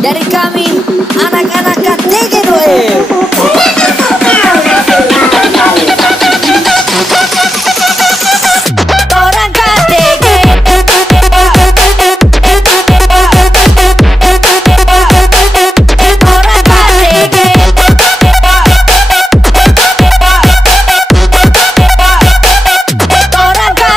dari kami anak-anak KTK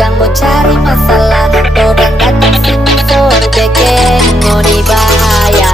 kamu cari masalah. Orang datang sini soal geng Mau dibahaya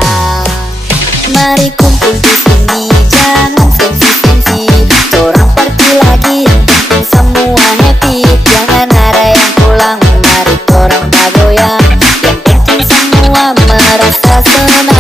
Mari kumpul di sini. Jangan sensi-sensi. Orang pergi lagi yang semua happy. Jangan ada yang pulang. Mari orang bagoyang Yang penting semua merasa senang.